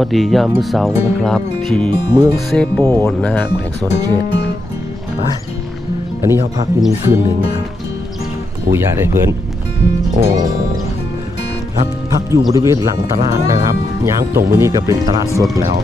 วัสดียามมื้อเช้านะครับ ที่เมืองเซโปนนะฮะแขวงโซนเขตไปอันนี้เขาพักที่นี่คืนหนึ่งนะครับอูยาได้เพิ่อนโอ้พักพักอยู่บริเวณหลังตลาดนะครับย้างตรงไปนี่ก็เป็นตลาดสดแล้ว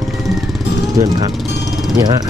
เพื่อนพักเนี่ยฮะ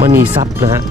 มณีซับนะฮะ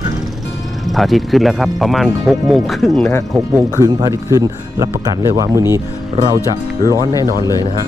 พระอาทิตย์ขึ้นแล้วครับ ประมาณ6โมงครึ่งนะฮะ6โมงครึ่งพระอาทิตย์ขึ้น รับประกันเลยว่ามื้อนี้เราจะร้อนแน่นอนเลยนะฮะ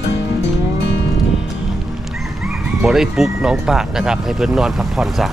บ่ได้ปลุกน้องปาดนะครับ ให้เพิ่นนอนพักผ่อนซะ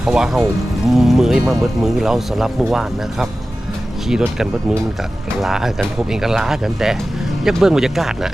เพราะว่าเฮาเมื่อยมาเบิดมือแล้วสำหรับเมื่อวานนะครับ ขี่รถกันเบิดมือมันก็ล้ากันผมเองก็ล้ากันแต่อยากเบิ่งบรรยากาศนะ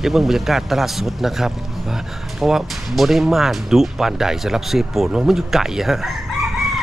อยากเบิ่งบรรยากาศตลาดสดนะครับว่าเพราะว่าบ่ได้มาดุปานใดสำหรับเซโปนว่ามันอยู่ไกลอะฮะ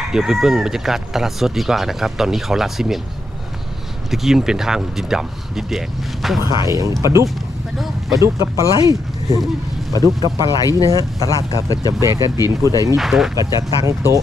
เดี๋ยวไปเบิ่งบรรยากาศตลาดสดดีกว่านะครับ ตอนนี้เขาลาดซีเมนต์ตะกี้มันเป็นทางดินดำดินแดงก็ขายอย่างปลาดุกปลาดุกปลาดุกกับปลาไหล ปลาดุกกับปลาไหลนะฮะตลาดกับก็จะแบกกันดินผู้ใดมีโต๊ะก็จะตั้งโต๊ะ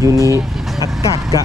อยู่นี่อากาศก็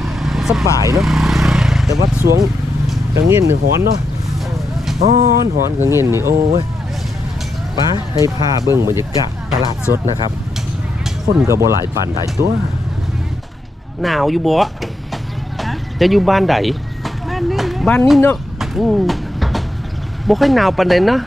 สบายเนาะแต่วัดสวงกังเงียนนี่ฮ้อนเนาะฮ้อนฮ้อนกังเงียนนี่โอ้ยป้าให้พาเบิ่งบรรยากาศตลาดสดนะครับ คนก็บ่หลายปานใดตัว หนาวอยู่บ่จะอยู่บ้านใดบ้านนี่บ้านนี้เนาะอืมบ่ค่อยหนาวปานใดเนาะ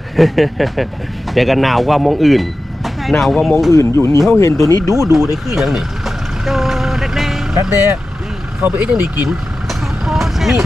แต่ก็หนาวกว่ามองอื่น หนาวกว่ามองอื่น อยู่นี่เฮาเห็นตัวนี้ดูดูได้คือหยังนี่โตเด็กกัดแดๆนี่เข้าไปเอ๊ะจังไดกินข้าวโพดแซ่บนี่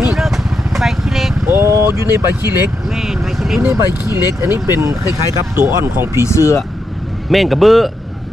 นี่เลิกใบขี้เล็กโอ้อยู่ในใบขี้เหล็กแม่นใบขี้อเล็กยู่ในใบขี้เหล็ก อันนี้เป็นคล้ายๆกับตัวอ่อนของผีเสื้อ แม่งกระเบ้อ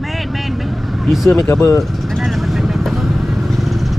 แม่นแม่นแม่นผีเสื้อแม่งกระเบ้ออันนั้นแหละมันเป็นแม่นตะลุก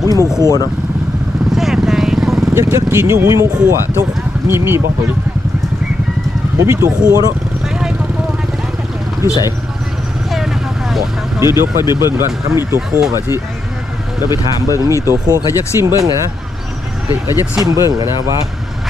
อุ้ยมงครัวเนาะแซ่บใดพวกยักยักกินอยู่อุ้ยมงครัวเจ้ามีมีบ่ตัวนี้บ่มีตัวครัวเนาะ อยู่ไสเทวนะเขาขายบ่เขาขายเดี๋ยวเดี๋ยวค่อยไปเบิ่งก่อนถ้ามีตัวโคก็สิเราไปถามเบิ้งมีตัวโคขยักซิมเบิ้งอะนะขยักซิมเบิ้งอะนะว่า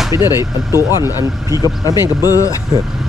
เป็นอะไรอันตัวอ่อนอันพีกับอันเป็นกับเบอร์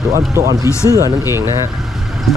ตัวอ่อนตัวอ่อนผีเสื้อนั่นเองนะฮะ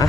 อะ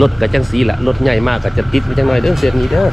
รถกับจังสีละรถใหญ่มากก็จะติดไปจังหน่อยเด้อเสียนี้เด้อ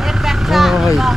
เล่นแบงค์ซ่าโอ้ยลอง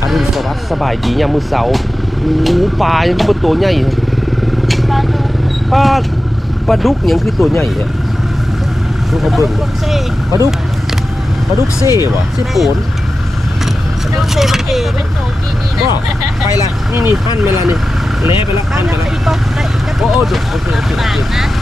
อรุณสวัสดิ์สบายดียามมื้อเช้าโอ้โหปลายังเป็นตัวใหญ่ปลาดุก ปลาปลาดุกยังคือตัวใหญ่เนี่ยดูปเขาลาดุเบิ่กงลงเซ่ปลาดุกปลาดุกเซ่วะเซ่โปนปลาดุกเซ่มันเอเป็นโตกินนี่นะบ่ไปละนี่นี่หั่นไปละนี่แล้ไปละอัหั่นนไปนั้นละอีกก็ได้อีกก็โอ้โอ้ดูโอเคโอเคโอเค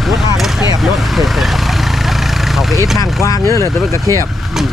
รถทางรถแคบเนาะเขาก็เอ็ดทางกว้างเยอะเลยแต่มันก็แคบอืม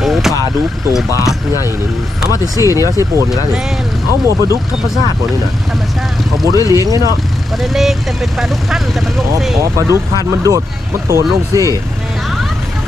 โอ้ปลาดุกตัวบาสใหญ่นี่เอามาติซี่นี่ว่าซี่โปนนี่แล้วนี่แม่นเอาหมูปลาดุกธรรมชาติกว่านี่น่ะธรรมชาติเขาบ่ได้เลี้ยงไงเนาะ บ่ได้เล็กแต่เป็นปลาดุกพันธุ์แต่มันลงอ๋อเซ่อ๋อปลาดุกพันธุ์มันโดด มันโตนลงซี่แม่น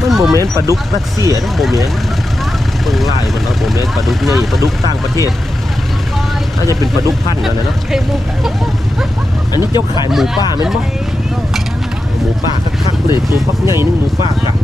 มันบ่แม่นปลาดุกรัสเซียนะบ่แม่นเบิ่งลายมันเอาบ่แม่นปลาดุกนี่ปลาดุกต่างประเทศน่าจะเป็นปลาดุกพันธุ์นั่นน่ะเนาะไข่มุกอันนี้เจ้าขายหมูป่าแม่นบ่หมูป่าคักๆเลยตัวปักใหญ่นึงหมูป่ากะ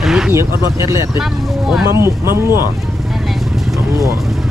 อันนี้อีหยังออดรอดแอดแลดเลยโอ้มัมหมูมัมงัวนั่นแหละมัมงัวหมู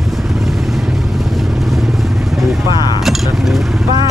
ป่านะหมูป่า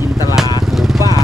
จินตลาหมูป่า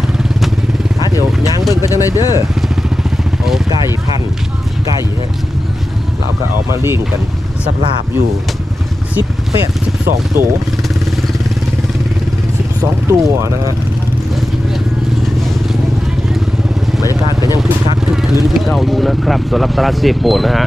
ถ้าเดี๋ยวย่างเบิ่งก็จังไดเด้อเอาไก่พันไก่ฮะเราก็เอามาเลี้ยงกันสับลาบอยู่18 12ตัว12ตัวนะฮะบรรยากาศก็ยังคึกคักคึกคืนที่เก่าอยู่นะครับสำหรับตลาดเซโปนนะฮะ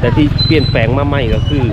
แต่ที่เปลี่ยนแปลงมาใหม่ก็คือ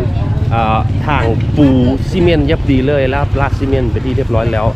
ทางปูซีเมนต์ยับดีเลยแล้วลาดซีเมนต์ไปที่เรียบร้อยแล้ว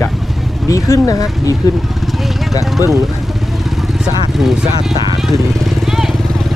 จะดีขึ้นนะฮะดีขึ้นนี่ยังก็เบิ้งสะอาดหูสะอาดตาขึ้น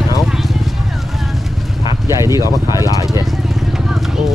เอาพักใหญ่นี่ก็เอามาขายลายเนี่ยโอ้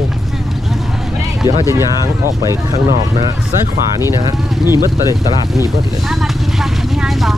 เดี๋ยวเขาจะย้างออกไปข้างนอกนะซ้ายขวานี่นะฮะมีมัดเลตลาดมีมัดเลยมากินฟังจะไม่ให้บอก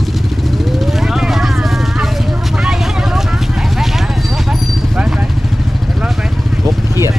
บเขียด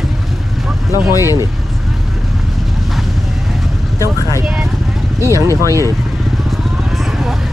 แล้วห้อยยังนี่เจ้าไข่นี่ยังนี่ห้อยอยู่นี่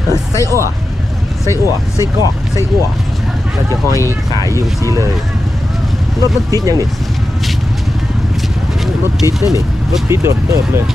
เออไส้อั่วไส้อั่วไส้กรอกไส้อั่วเราจะห้อยขายอยู่ซีเลยรถมันติดยังนี่รถติดด้วยนี่รถติดโดดเติบเลย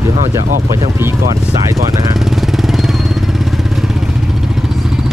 เดี๋ยวเราจะออกไปทางพีก่อนสายก่อนนะฮะ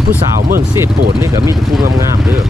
ผู้สาวเมืองเสพโปนนี่ก็มีแต่ผู้งามๆเด้อ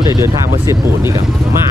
ผู้ใดเดินทางมาเสพโปนนี่ก็มา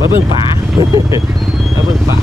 มาเบิ่งป่ามาเบิ่งป่า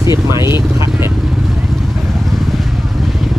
เสสียบไหมคักแท้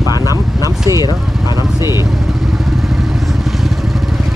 ปลาน้ำน้ำเซ่เนาะปลาน้ำเซ่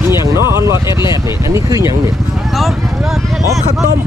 อีหยังเนาะออนลอดแอดแลดนี่อันนี้คือหยังเนี่ยต้มอ๋อข้าวต้ม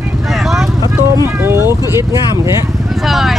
ข้าวต้มโอ้คือเอ็ดงามแท้ซอย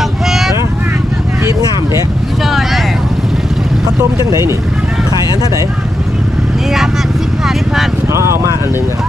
นะเอ็ดงามแท้ซอยแหละข้าวต้มจังไหนนี่ขายอันเท่าไหร่นี่ครับพัน สิบพันสิบพันเอาเอามาอันหนึงอะ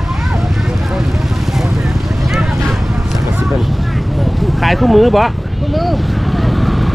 สามสิบเป็นขายคู่มือบ่กูมือ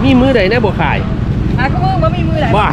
มีมือใดแน่บ่ขายอะกูมือบ่มีมือไหนบ่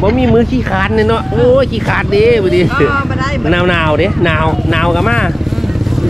บ่มีมือขี้คร้านเนี่ยเนาะโอ้ยขี้คร้านเด้บ่ดีอ๋อมาได้หนาวหนาวๆเด้หนาวหนาวก็มา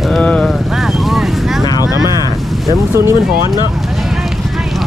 เออมาโอ้ยหนาวก็มาแล้วช่วงนี้มันร้อนเนาะ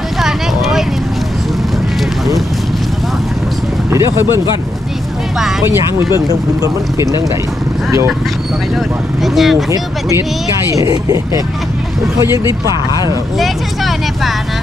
คือตอนนี้โอ้ยนี่เดี๋ยวเดี๋ยวค่อยเบิ่งก่อน นี่ครูบาก็ยางไปเบิ่งทางคุณก่อนมันเป็นจังไดเดี๋ยวไปโลดกูเฮ็ดเป็ดไก่เขายังได้ป่าเหรอเด็กชื่อชอยในป่านะ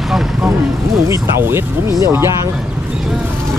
หมูมีเต่าเอ็ดหมูมีแนวยาง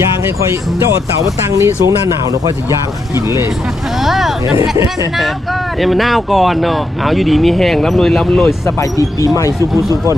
ยางให้ค่อยเจ้าเอาเต่ามาตั้งนี่สูงหน้าหนาวเนาะค่อยจะยางกินเลยเออให้มันน้ำก่อนเอ้ยมันหนาวก่อนเนาะเอาอยู่ดีมีแห้งล้ำรวยล้ำรวยสบายดีปีใหม่สุภูสุคน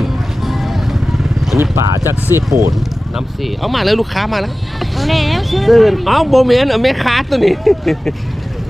อันนี้ป่าจากเซโปน น้ำเซเอามาแล้วลูกค้ามาแล้วเอาแน่ชื่อเดินเอ้าโบเมนเอาแม่ค้าตัวนี้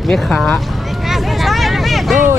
แม่ค้าชอยนะแม่โดย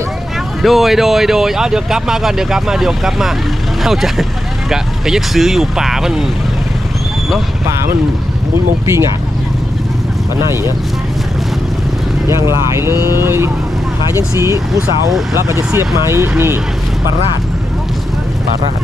โดยโดยโดยเอาเดี๋ยวกลับมาก่อนเดี๋ยวกลับมาเดี๋ยวกลับมาเข้าใจกะกะยักซื้ออยู่ป่ามันเนาะป่ามันมุนมงปิงอะมันน่าอย่างเงี้ยย่างหลายเลยขายยังสีผู้เสาแล้วก็จะเสียบไม้นี่ปลาราดปลาราด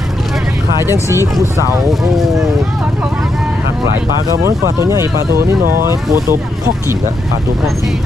ขายยังสีคูเสาโอ้หักหลายปลากระมนปลาตัวใหญ่ปลาตัวนี่น้อยปลาตัวพ่อกิ่งอะปลาตัวพ่อกิ่ง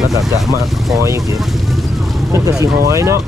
แล้วก็จะมาหอยอย่างเงี้ยเป็นกระสีหอยเนาะ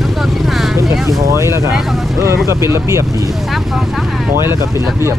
ลูกโดนที่หาเป็นกระสีหอยแล้วก็เออมันก็เป็นระเบียบดีสามกองสามหาหอยแล้วก็เป็นระเบียบ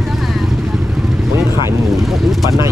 มันขายหมูพวกนี้ปลาใน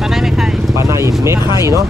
ปลาได้ไหมใครปลาในแม่ไข่เนาะ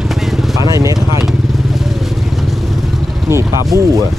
ปลาในแม่ไข่นี่ปลาบู้อะ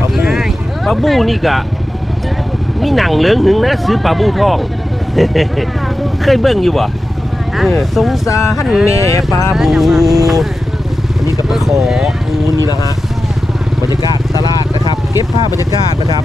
ปลาบู้ปลาบู้นี่กะมีหนังเหลืองหึงนะซื้อปลาบู้ทอง เคยเบิ่งอยู่บ่เออสงสารแม่ปลาบูอันนี้กับปลาขออูนี่นะฮะบรรยากาศตลาดนะครับ เก็บภาพบรรยากาศนะครับ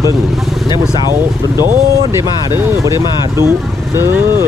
เบิ่งในมือเสาร์โดนๆได้มาเด้อบ่ได้มาดุเด้อ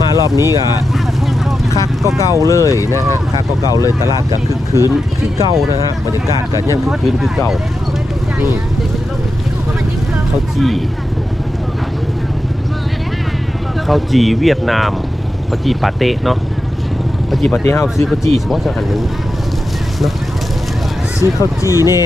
มารอบนี้ก็ คักก็เก่าเลยนะฮะคักก็เก่าเลยตลาดก็คึกคืนคือเก่านะฮะบรรยากาศก็ยังคึกคืนคือเก่าข้าวจี่ข้าวจี่เวียดนามข้าวจี่ปาเต้เนาะข้าวจี่ปาเต้เฮาซื้อข้าวจี่เฉพาะจังหันหนึงเนาะซื้อข้าวจี่แน่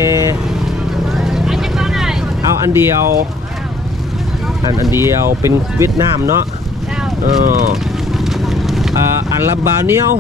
เอาอันเดียว อันอันเดียวเป็นเวียดนามเนาะเออ อ่าอันละบาทเนียว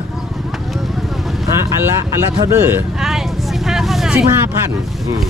อ่าอันละอันละเท่าเด้อไอ้สิบห้าเท่าไหร่สิบห้าพันอืม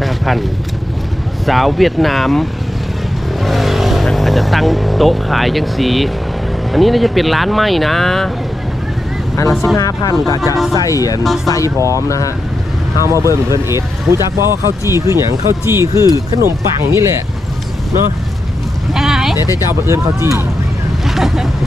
ห้าพันสาวเวียดนามอาจจะตั้งโต๊ะขายยังสี อันนี้น่าจะเป็นร้านไม้นะ อันละสิบห้าพันก็จะใส่อันใส่พร้อมนะฮะเอามาเบิ่งเพิ่นเอ็ดผู้จักบอกว่าข้าวจี้คืออย่างข้าวจี้คือขนมปังนี่แหละ เนาะยังไงแต่แต่เจ้าบัเอิญข้าวจี้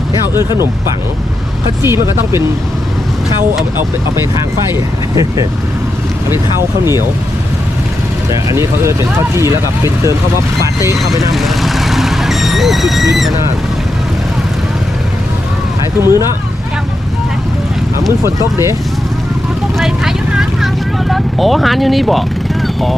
แต่เอาเอิญขนมปังข้าวจี้มันก็ต้องเป็นข้าวเอาเอาไปเอาไปทางไฟเอาไปข้าวข้าวเหนียว แต่อันนี้เขาเอิญเป็นข้าวจี้แล้วก็เป็นเติมเข้าว่าปาเต้เข้าไปนั่งนะโอ้คือคืนขนาดขายคือมือเนาะยังเอามือฝนตกเด้ไปขายอยู่ห้างทางอยู่บนรถอ๋อหารอยู่นี่บอกอ๋อ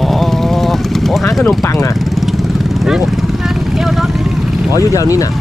อ๋อหารขนมปังอะโอ้ทางเดียวรถอ๋ออยู่เดียวนี่น่ะ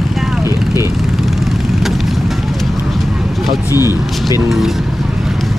เก้าโอเคโอเคข้าวจีเป็น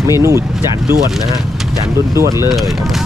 เมนูจานด่วนนะฮะจานด่วนๆเลยเอามา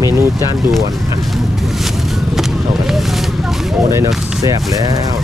เมนูจานด่วนอะเอากันโอ้ได้แนวแซ่บแล้ว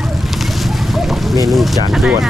เมนูจานด่วน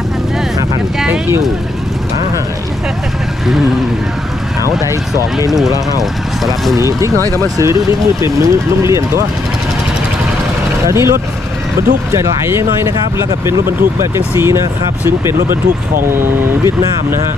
ห้าพัน thank you ว้าอืมเอาได้สองเมนูแล้วเฮาสำหรับมื้อนี้เด็กน้อยก็มาซื้อดูนิดมือเป็นมือโรงเรียนตัวตอนนี้รถ บรรทุกจะไหลยังน้อยนะครับ แล้วก็เป็นรถบรรทุกแบบจังซีนะครับ ซึ่งเป็นรถบรรทุกของเวียดนามนะฮะ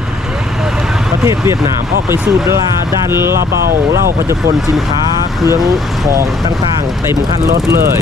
ประเทศเวียดนามออกไปสู่ลาดันลาเบาเล่าขจพลสินค้าเครื่องของต่างๆ เต็มคันรถเลย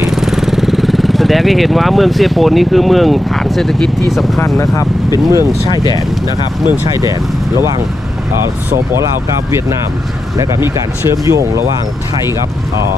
แสดงให้เห็นว่าเมืองเซโปนนี่คือเมืองฐานเศรษฐกิจที่สำคัญนะครับ เป็นเมืองชายแดนนะครับ เมืองชายแดนระหว่างเอ่อโซปลาวกับเวียดนาม และก็มีการเชื่อมโยงระหว่างไทยกับเออ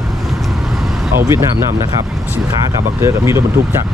เอาเวียดนามนำนะครับ สินค้ากับบางเทอกับมีรถบรรทุกจาก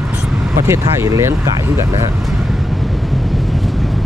ประเทศไทยแล่นไก่ขึ้นกันนะฮะ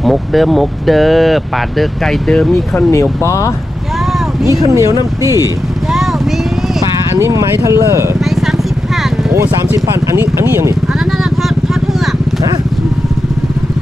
มกเดิมมกเดิมปาดเดิมไก่เดิมมีข้าวเหนียวบอเจ้ามีข้าวเหนียวน้ำตี้เจ้ามีปลาอันนี้ไม้ทะเลอร์ไปสามสิบพันโอ้สามสิบพันอันนี้อันนี้ยังนี่อันนั้นน่ะทอดทอดเถือกฮะ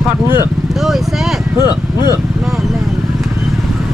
ทอดเงือกโดยแซ่บเฮือกเงือกแม่แม่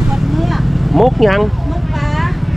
ทอดเถือกมกยังมุกปลา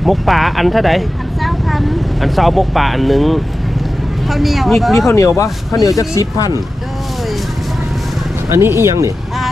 มกป่าอันเท่าไดพันเศร้าพันอันเศร้ามกป่าอันหนึ่ง ข้าวเหนียวนี่บ่นี่ข้าวเหนียวปะข้าวเหนียวจากสิบพันโดยอันนี้อีหยังนี่อ่า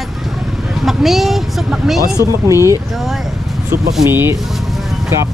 หมักมีซุปหมักมีอ๋อซุปมักหมีโดยซุปมักหมีกับ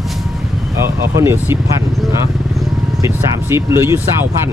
เอาเอาข้าวเหนียวสิบพันนะเป็นสามสิบเหลืออยู่เศร้าพัน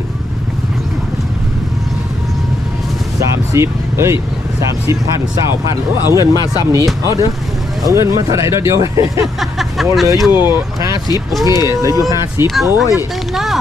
สามสิบเอ้ยสามสิบพันเศร้าพันโอ้เอาเงินมาซ้ำนี้เอาเดี๋ยวเอาเงินมาเท่าไหร่เดี๋ยวเดียวโอ้เหลืออยู่ห้าสิบโอเคเหลืออยู่ห้าสิบเอาโอ้ยเอาน้ำตื้นเนาะ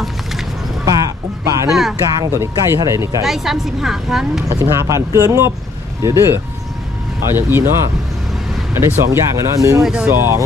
ป่าอุ๊ยป่านี่มันป่ากลางตัวนี้ใกล้เท่าไหร่นี่ใกล้ได้สามสิบห้าพันสิบห้าพันเกินงบ เดี๋ยวเด้อเอาอย่างอีเนาะอันได้สองอย่างอะเนาะหนึ่งสอง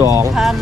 สองพัน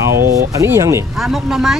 เอาอันนี้ยังนี่อ่ามกหน่อไม้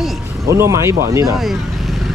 โอ้โนไม้บ่อันนี่โดนะย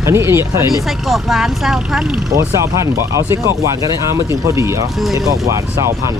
อันนี้อันนี้เท่าอัไหนร่นี้นี่ไส้กรอกหวานเศร้าพันโอ้เศร้าพันบ่เอาไส้กรอกหวานกันได้อามาถึงพอดีเหรอด้วยไส้กรอกหวานเศร้าพัน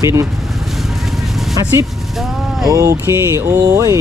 เป็นห้าสิบ โดยโอเค โอ้ย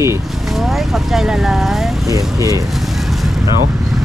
โอ้ยขอบใจหลายโอเคโอเคเอา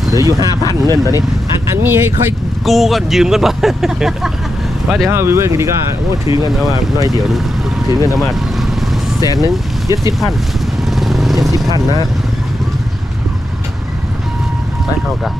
เหลืออยู่ห้าพันเงินตอนนี้ อันอันมีให้ค่อยกูก่อนยืมกันป่ะ ว่าเดี๋ยวห้าไปเบิ่งกันดีกว่าโอ้ถือเงินเอามาหน่อยเดียวนึงถือเงินเอามาแสนหนึ่งเจ็ดสิบพันเจ็ดสิบพันนะไปเอากัน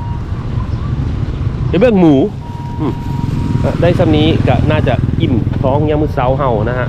เดี๋ยวเบิ่งหมูอืมเอ่อได้สำนี้ก็น่าจะอิ่มท้องยามมื้อเช้าเฮานะฮะ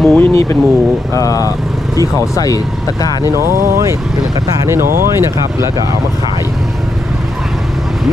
หมูที่นี่เป็นหมูเอ่อที่เขาใส่ตะกร้าน้อยๆเป็นกระตาน้อยๆนะครับ แล้วก็เอามาขาย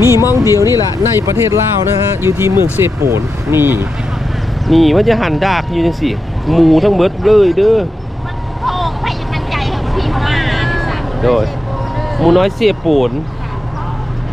มีหมองเดียวนี่แหละในประเทศลาวนะฮะอยู่ที่เมืองเซโปนนี่ นี่มันจะหันดากอยู่จังสิหมูทั้งเบิดเลยเด้อโค้งไปยังมันใจเหรอพี่เขามาที่สามโดยหมูน้อยเซโปน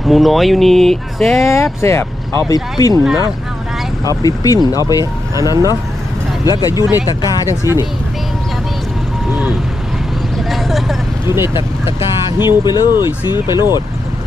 หมูน้อยอยู่นี่แซ่บแซ่บเอาไปปิ้นนะเอาได้เอาไปปิ้นเอาไปอันนั้นเนาะ แล้วก็อยู่ในตะกร้าจังสีนี่ปิ้งจะปิ้งอืมจะได้อยู่ในตะตะกร้าหิวไปเลย ซื้อไปโลด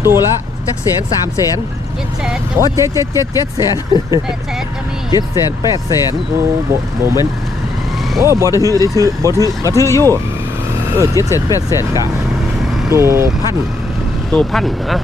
ตัวละจักแสนสามแสนเจ็ดแสนโอ้เจ็ดเจ็ดเจ็ดเจ็ดแสน แปดแสนจะมีเจ็ดแสนแปดแสนโอ้โบโมเมนต์โอ้บอได้ถือได้ถือบอถือบอถืออยู่เออเจ็ดแสนแปดแสนกะตัวพันตัวพันอะ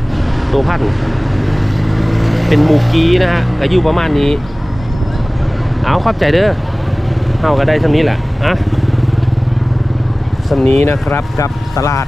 ตัวพัน เป็นหมูกีนะฮะก็อยู่ประมาณนี้ เอาขอบใจเด้อ เอาก็ได้สำนี้แหละอะสำนี้นะครับกับตลาด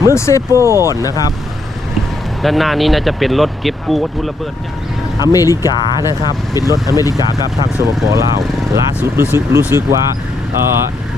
เมืองเซโปนนะครับด้านหน้านี้น่าจะเป็นรถเก็บกู้วัตถุระเบิดอเมริกานะครับ เป็นรถอเมริกากับทางสปปลาวล่าสุดรู้สึกรู้สึกว่า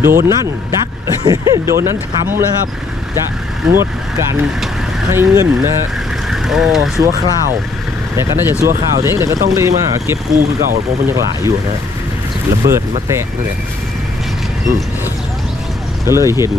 โดนนั่นดักโดนนั้นทำนะครับ จะงดการให้เงินนะฮะโอ้ซัวคราว แต่ก็น่าจะซัวคราวเด็กแต่ก็ต้องได้มาเก็บกู้คือเก่าเพราะมันยังหลายอยู่นะ ระเบิดมาแตะนั่นแหละก็เลยเห็น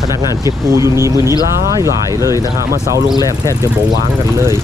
พนักงานเก็บปูอยู่นี่มือนี้หลายหลายเลยนะฮะมาเซาโรงแรมแทบจะบวางกันเลย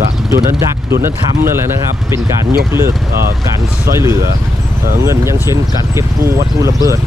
ก็โดนนั้นดักโดนนั้นทำนั่นแหละนะครับ เป็นการยกเลิกการซอยเหลือเอเงินยังเช่นการเก็บปูวัตถุระเบิด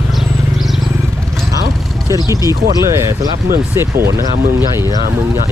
เอาเศรษฐกิจดีโคตรเลยสำหรับเมืองเซโปนนะฮะเมืองใหญ่นะฮะเมืองใหญ่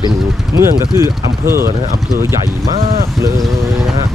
เป็นเมืองก็คืออำเภอนะฮะอำเภอใหญ่มากเลยนะฮะ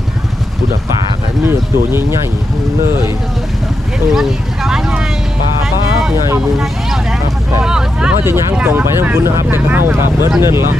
คุณป่ากันนี่ตัวใหญ่ๆเลยเออปลาปลาปลาใหญ่มึงครับแต่เขาจะย่างตรงไปทางคุณนะครับแต่เข้ากับเบิดเงินแล้ว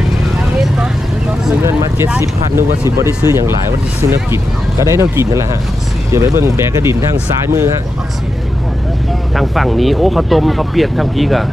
มีเงินมาเจ็ดสิบพันนึกว่าสิบได้ซื้ออย่างหลายว่าซื้อแนวกินก็ได้แนวกินนั่นแหละฮะเดี๋ยวไปเบิ่งแบกกระดินทางซ้ายมือฮะทางฝั่งนี้โอ้ข้าวต้มข้าวเปียกทางพีกอะ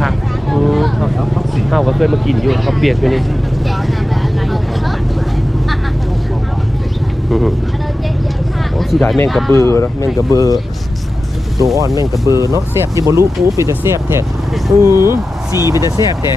ผักอืมข้าวก็เคยมากินอยู่ข้าวเปียกอยู่นี่อื้อหือ โอ้สิได้แมงกระเบือเนาะแมงกระเบือตัวอ่อนแม่งกระเบือเนาะแซ่บที่บรู้อู้เป็นแต่แซ่บแท้อือสีเป็นแต่แซ่บแต่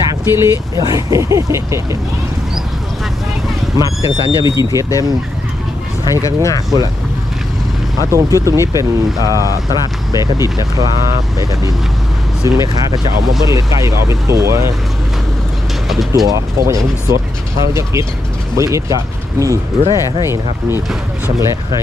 จางจิลิหมักจังสันอย่าไปกินเผ็ดเด้มนให้กันงากพุ่นละเอาตรงจุดตรงนี้เป็นตลาดแบกระดินนะครับแบกระดิน ซึ่งแม่ค้าก็จะเอามาเบิ้ลเลยใกล้ก็เอาเป็นตัว เอาเป็นตัวพราะมันอย่างที่สดถ้าเราจะเอส เบอร์เอสจะมีแร่ให้นะครับ มีชำแหละให้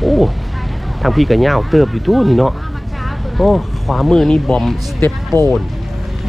โอ้ ทางพี่กับเงาวเติบอยู่ตู้นี่เนาะ โอ้ ขวามือนี่บอมสเตปโปน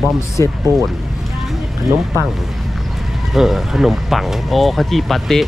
บอมสเตปโปน ขนมปัง เออ ขนมปัง โอ้ข้าวจีปาเตะ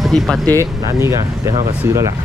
ข้าวจีปาเตะร้านนี้กันแต่เฮาก็ซื้อแล้วล่ะ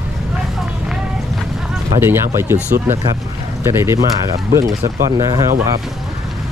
ไปเดี๋ยวย่างไปจุดสุดนะครับ จะได้ได้มากับเบื้องกันสักก้อนนะฮะว่า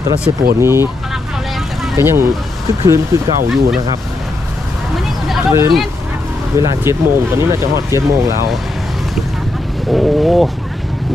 ตลาดเซโปนี้ก็ยัง คือคืนคือเก่าอยู่นะครับคืนเวลาเจ็ดโมงตอนนี้น่าจะฮอดเจ็ดโมงแล้ว โอ้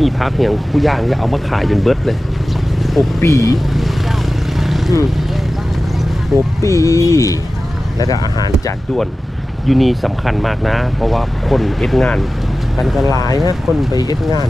มีพักอย่างผู้ย่างจะเอามาขายจนเบิดเลยโอปีอืมโอปี แล้วก็อาหารจานด่วนอยู่นี่สำคัญมากนะ เพราะว่าคนเอ็ดงานกันก็หลายนะคนไปเอ็ดงาน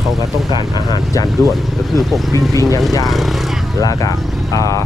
เขาก็ต้องการอาหารจานด่วน ก็คือพวกปิงปิงย่างๆแล้วก็อ่า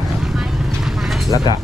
แล้วก็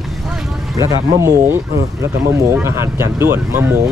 แล้วก็มะม่วงเออแล้วก็มะม่วงอาหารจานด่วนมะม่วง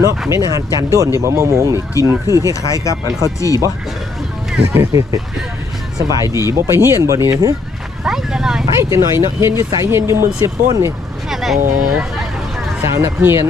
เนาะแม่นอาหารจานด่วนเดี๋ยวมะม่วงนี่กินคือคล้ายๆกับ อันข้าวจี้บ่สบายดีบ่ไปเฮียนบ่นี่นะฮึไปจะหน่อยไปจะหน่อยเนาะเฮียนอยู่ไสเฮียนอยู่เมืองเสียโป้นนี่แค่แหละโอ้สาวนักเรียน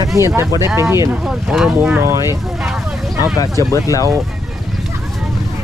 นักเรียนแต่บ่ได้ไปเรียนเอามะม่วงน้อย เอาก็จะเบิดแล้ว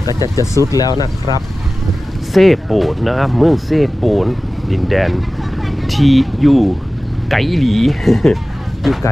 ก็จะจะสุดแล้วนะครับ เซโปนนะครับ เมืองเซโปนดินแดนที่อยู่ไกหลีอยู่ไก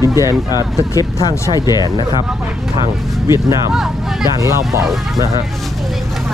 ดินแดนอ่าตะเข็บทางชายแดนนะครับ ทางเวียดนามด้านเล่าวเบานะฮะ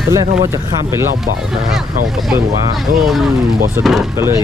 ตอนแรกเขาว่าจะข้ามเป็นเล่าเบานะฮะเขากับเบิ่งว่าเออมบอสะดวกก็เลย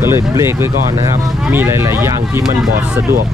ก็เลยเบรกไว้ก่อนนะครับ มีหลาย ๆ อย่างที่มันบอดสะดวก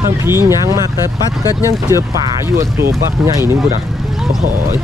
ทั้งพียางมากแต่ปัดก็ยังเจอป่าอยู่ตัวบักใหญ่นึงกูนะโอ้โหย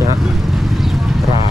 นะฮะ ปลา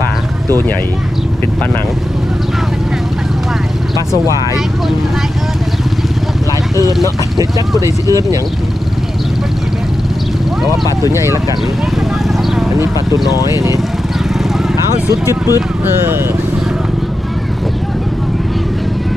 ปลาตัวใหญ่เป็นปลาหนังปลาสวายไอ้คนลายเอิญหลายเอินเนาะจักกูได้สิเอินอย่าง เพราะว่าปลาตัวใหญ่ละกัน อันนี้ปลาตัวน้อยอันนี้เอาสุดจิตปืดเออ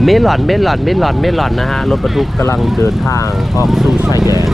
เมลอนเมลอนเมลอนเมลอนนะฮะรถบรรทุกกำลังเดินทางออกสู่ชายแดน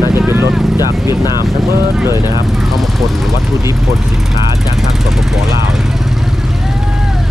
น่าจะเป็นรถจากเวียดนามทั้งหมดเลยนะครับ เข้ามาขนวัตถุดิบขนสินค้าจากทางสปปลาว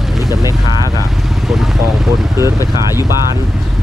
อันนี้จะแม่ค้ากับคนคลองคนเคลื่อนไปขายอยู่บ้าน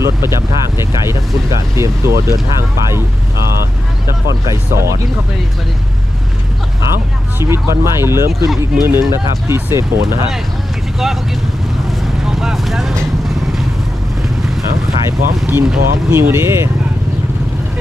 รถประจำทางไกลๆทั้งคุณก็เตรียมตัวเดินทางไปอ่า นครไก่สอนกินเข้าไปไปดิเอาชีวิตวันใหม่เริ่มขึ้นอีกมือหนึงนะครับ ที่เซโปนนะฮะกินซิก้อนเขากินของบ้าไปแล้วเอาขายพร้อมกินพร้อมหิวเด้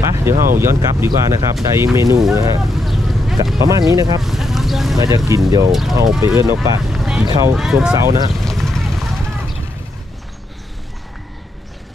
ไปะเดี๋ยวเราย้อนกลับดีกว่านะครับได้เมนูนะฮะก็ประมาณนี้นะครับมาจะกินเดี๋ยวเอาไปเอื้อนน้องปะกินข้าวช่วงเช้านะฮะ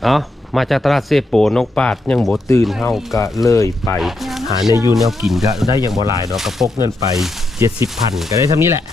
เอา มาจากตลาดเซโปน้องปาดยังบ่ตื่นเฮาก็เลยไป หาในอยูแนวกินก็ได้อย่างบ่หลายดอกก็พกเงินไป 70พันก็ได้เท่านี้แหละ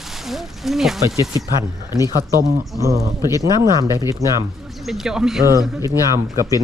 พกไป 70พันอันนี้ข้าวต้มเออเป็นเอ็ดงามๆได้เป็นเอ็ดงามเป็นจอมเออเอ็ดงามก็เป็น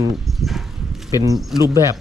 เป็นรูปแบบ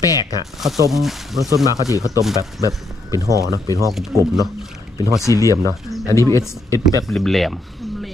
แปลกๆอะข้าวต้มเราส่วนมากเขาจะข้าวต้มแบบแบบเป็นห่อเนาะเป็นห่อกลมๆเนาะเป็นห่อสี่เหลี่ยมเนาะอันนี้เป็นเอ็ดเอ็ดแบบแหลมเหล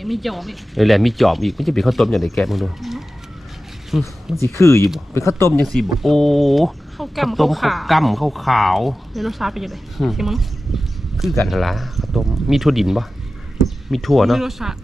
ไม่จอมอีกๆแหลมมีจอบอีกไม่ใช่เป็นข้าวต้มอย่างไรแกะมึงดูอื มมันสิคืออยู่บ่เป็นข้าวต้มยังสิบ่โอ้ข้าวข้าวกำต้ข้ามวข้าวขากั้มข้าวขาวเดี๋ยวรสชาติเป็นยังไงอืมใช่มั้งคือกันหั่นละข้าวต้มมีถั่วดินปะมีถั่วเนาะไม่รสชาติ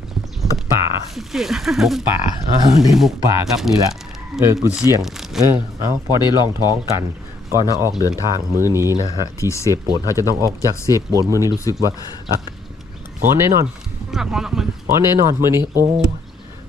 กับป่าจืดมกป่าอ้าวได้มกป่าครับนี่แหละเออกุนเสี่ยง เออเอาพอได้ลองท้องกันก่อนเราออกเดินทางมื้อนี้นะฮะที่เซโปนเขาจะต้องออกจากเซโปนมื้อนี้รู้สึกว่าอะอ๋อแน่นอนกัดหอมหนักมันอ๋อแน่นอนมื้อนี้ โอ้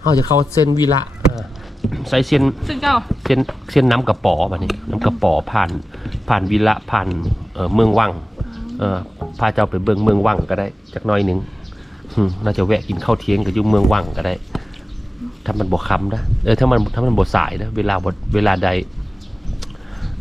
เขาจะเข้าเส้นวีระเออ ใส่เส้นซึ่งเจ้าเส้นเส้นน้ำกระป๋อแบบนี้น้ำกระป๋อผ่านผ่านวีระผ่านเอ่อเมืองวังเออพาเจ้าไปเบิ่งเมืองวังก็ได้จักหน้อยหนึงอืมน่าจะแวะกินข้าวเที่ยงกับอยู่เมืองวังก็ได้ ถ้ามันบกคำนะเออถ้ามันถ้ามันบสายนะเวลาบเวลาใด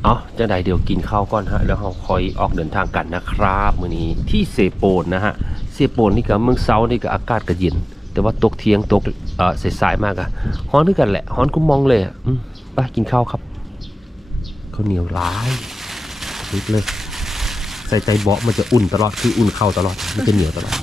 เอาจังใดเดี๋ยวกินข้าวก่อนฮะแล้วเราคอยออกเดินทางกันนะครับมื้อนี้ที่เซโปนนะฮะเซโปนนี่ก็เมืองเซานี่ก็อากาศก็เย็น แต่ว่าตกเทียงตกเออสายๆมากอะฮ้อนด้วยกันแหละฮ้อนกุมมองเลยอะอืไปกินข้าวครับข้าวเหนียวหลายนิดเลยใส่ใจเบาะมันจะอุ่นตลอดคืออุ่นเข้าตลอดมันจะเหนียวตลอด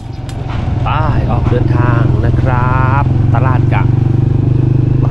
ไปออกเดินทางนะครับ ตลาดกะ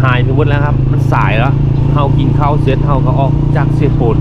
หายไปหมดแล้วครับ มันสายแล้วเฮากินข้าวเสร็จเฮาก็ออกจากเซโปน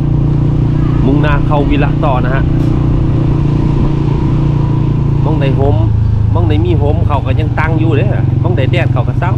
มุ่งหน้าเข้าวิละต่อนะฮะมองในโฮม มองในมีโฮมเขาก็ยังตั้งอยู่เลยมองในแดดเขาก็เศร้า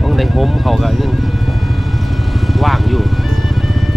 มองในโฮมเขาก็ยังว่างอยู่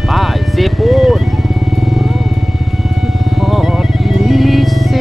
ไปเซโปนทอดอีเซ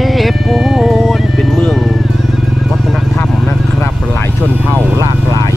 โปนเป็นเมืองวัฒนธรรมนะครับ หลายชนเผ่าหลากหลาย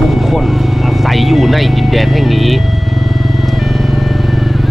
กลุ่มคนอาศัยอยู่ในดินแดนแห่งนี้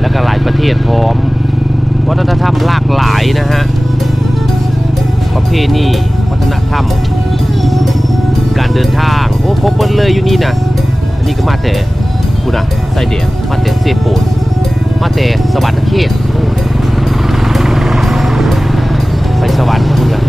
และก็หลายประเทศพร้อม วัฒนธรรมหลากหลายนะฮะ ณีวัฒนธรรม การเดินทาง โอ้ครบหมดเลยอยู่นี่นะอันนี้ก็มาแต่คุณอะไซเดียมาแต่เซโปนมาแต่สวรรค์เขตไปสวรรค์คุณอะ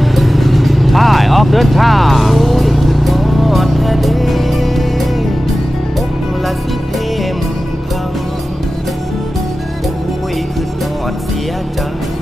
ไปออกเดินทางเสิเพมพังโอ้ยคือทอดเสียจังบ้า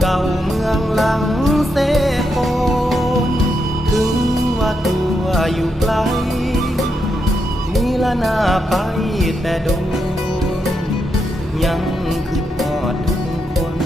เก่าเมืองหลังเซโปนถึงว่าตัวอยู่ไกลมีละหน้าไปแต่โดนยังคือทอดทุกคน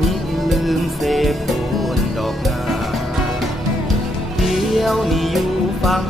มิลืมเซโปนดอกนาเที่ยวนี่อยู่ฝั่ง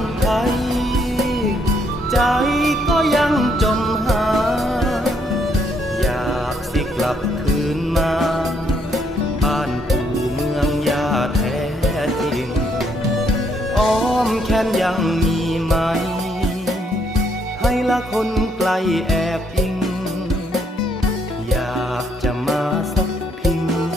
ไหม ให้ละคนไกลแอ